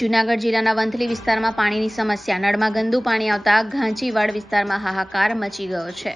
જૂનાગઢ જિલ્લાના વંથલી વિસ્તારમાં પાણીની સમસ્યા. નળમાં ગંદુ પાણી આવતા ઘાંચીવાડ વિસ્તારમાં હાહાકાર મચી ગયો છે.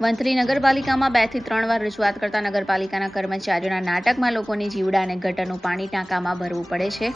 વંથલી નગરપાલિકામાં બેથી ત્રણ વાર રજૂઆત કરતા નગરપાલિકાના કર્મચારીઓના નાટકમાં લોકોની જીવડા અને ગટરનું પાણી ટાંકામાં ભરવું પડે છે.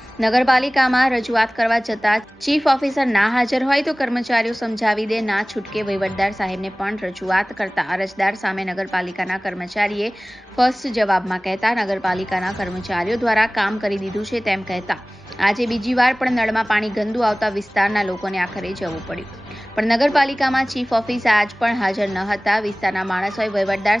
નગરપાલિકામાં રજૂઆત કરવા જતાં ચીફ ઓફિસર ના હાજર હોય તો કર્મચારીઓ સમજાવી દે, ના છૂટકે વહીવટદાર સાહેબને પણ રજૂઆત કરતા અરજદાર સામે નગરપાલિકાના કર્મચારીએ ફર્સ્ટ જવાબમાં કહેતા, નગરપાલિકાના કર્મચારીઓ દ્વારા કામ કરી દીધું છે તેમ કહેતા. આજે બીજી વાર પણ નળમાં પાણી ગંદુ આવતા વિસ્તારના લોકોને આખરે જવું પડ્યું. પણ નગરપાલિકામાં ચીફ ઓફિસ આજ પણ હાજર ન હતા. વિસ્તારના માણસોએ વહીવટદાર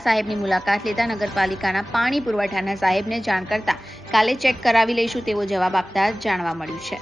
સાહેબની મુલાકાત લેતા નગરપાલિકાના પાણી પુરવઠાના સાહેબને જાણ કરતા કાલે ચેક કરાવી લઈશું તેવો જવાબ આપતા જાણવા મળ્યું છે.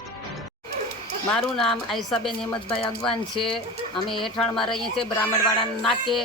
મારું નામ આઈસાબેન હેમતભાઈ અગવાન છે. અમે હેઠળમાં રહીએ છીએ બ્રાહ્મણવાડાના નાકે.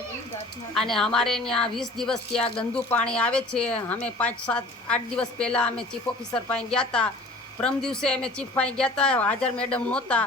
અને અમારે ત્યાં વીસ દિવસ ત્યાં ગંદુ પાણી આવે છે. અમે પાંચ, સાત, આઠ દિવસ પહેલાં અમે ચીફ ઓફિસર પાસે ગયા હતા. પ્રમ દિવસે અમે ચીફ પાસે ગયા હતા હાજર મેડમ નહોતા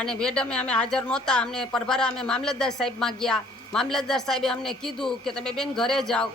અને મેડમે અમે હાજર નહોતા. અમને પરભારા અમે મામલતદાર સાહેબમાં ગયા. મામલતદાર સાહેબે અમને કીધું કે તમે બેન ઘરે જાઓ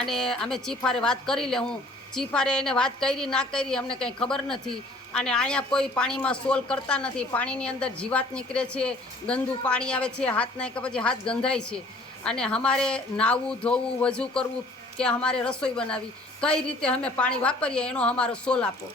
અને અમે ચીફારે વાત કરી લેવું ચીફારે એને વાત કરી, ના કરી અમને કંઈ ખબર નથી. અને અહીંયા કોઈ પાણીમાં સોલ કરતા નથી. પાણીની અંદર જીવાત નીકળે છે, ગંદુ પાણી આવે છે, હાથ નાખ્યા પછી હાથ ગંધાય છે. અને અમારે નાવું, ધોવું, વજુ કરવું કે અમારે રસોઈ બનાવી. કઈ રીતે અમે પાણી વાપરીએ એનો અમારો સોલ આપો.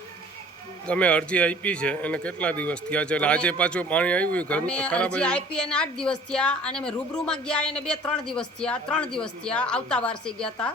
તમે અરજી આપી છે એને કેટલા દિવસ થયા છે? અને આજે પાછું પાણી આવ્યું ઘર અમે ખરાબ અરજી આપી એને આઠ દિવસ થયા અને અમે રૂબરૂમાં ગયા એને બે ત્રણ દિવસ થયા ત્રણ દિવસ થયા આવતા વારસે ગયા હતા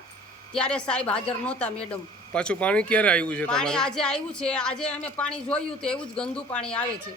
ત્યારે સાહેબ હાજર નહોતા મેડમ. પાછું પાણી ક્યારે આવ્યું છે પાણી આજે આવ્યું છે આજે અમે પાણી જોયું તો એવું જ ગંદુ પાણી આવે છે.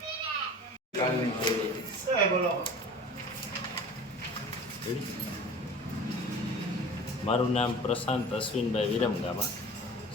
મારું નામ Prashant Ashwinbhai Viramgama.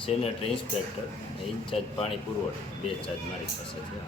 Sanitary inspector incharge પાણી પુરવઠ. બે ચાર્જ મારી પાસે છે.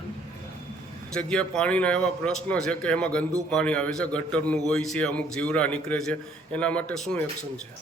જગ્યા જગ્યાએ પાણીના એવા પ્રશ્નો છે કે એમાં ગંદુ પાણી આવે છે ગટરનું હોય છે અમુક જીવરા નીકળે છે. એના માટે શું એક્શન છે?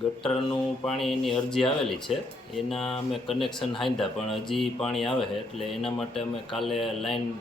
ગટરનું પાણી એની અરજી આવેલી છે. એના અમે કનેક્શન હાંધ્યા પણ હજી પાણી આવે છે એટલે એના માટે અમે કાલે લાઈન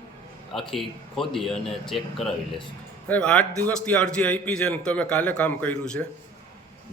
આખી ખોદી અને ચેક કરાવી લેશું સાહેબ આઠ દિવસથી અરજી આપી છે ને તમે કાલે કામ કર્યું છે?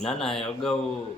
ના ના એ અગાઉ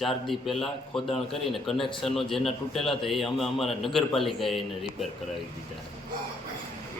ચાર દી પહેલાં ખોદાણ કરીને કનેક્શનો જેના તૂટેલા હતા એ અમે અમારા નગરપાલિકાએ એને રિપેર કરાવી દીધા.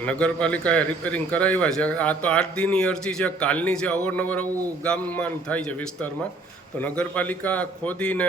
નગરપાલિકાએ રિપેરિંગ કરાવ્યા છે. આ તો આઠ દીની અરજી છે. કાલની છે અવારનવાર આવું ગામમાં થાય છે વિસ્તારમાં. તો નગરપાલિકા ખોદીને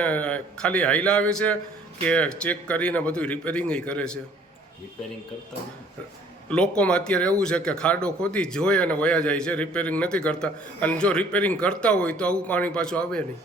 ખાલી હાઈલા આવે છે કે ચેક કરીને બધું રિપેરિંગ કરે છે? રિપેરિંગ કરતા લોકોમાં અત્યારે એવું છે કે ખાડો ખોદી જોઈ અને વયા જાય છે. રિપેરિંગ નથી કરતા. અને જો રિપેરિંગ કરતા હોય તો આવું પાણી પાછું આવે નહીં.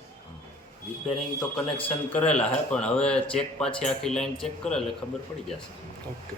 રિપેરિંગ તો કનેક્શન કરેલા હે પણ હવે ચેક પાછી આખી લાઈન ચેક કરે એટલે ખબર પડી જશે. ઓકે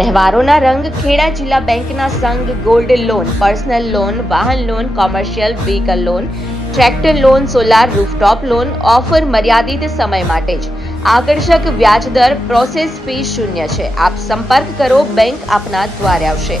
તહેવારોના રંગ ખેડા જિલ્લા બેંકના સંઘ ગોલ્ડ લોન પર્સનલ લોન વાહન loan commercial vehicle loan tractor loan solar rooftop loan offer મર્યાદિત સમય માટે જ. આકર્ષક વ્યાજ દર પ્રોસેસ ફી શૂન્ય છે. આપ સંપર્ક કરો બેંક આપના દ્વારે આવશે.